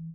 you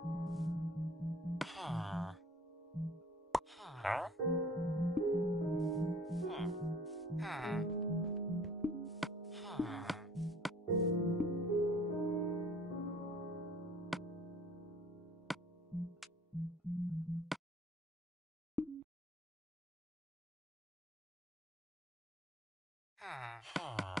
Huh.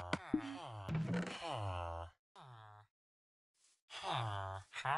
ฮ่าฮ่าฮ่า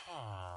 ฮ่า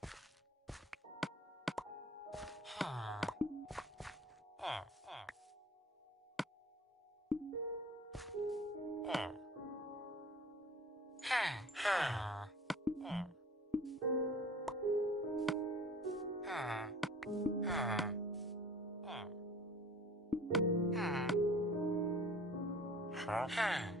huh?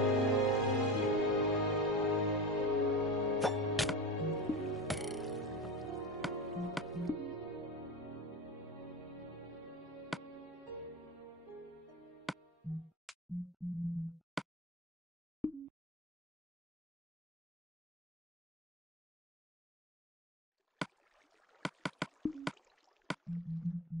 Yeah.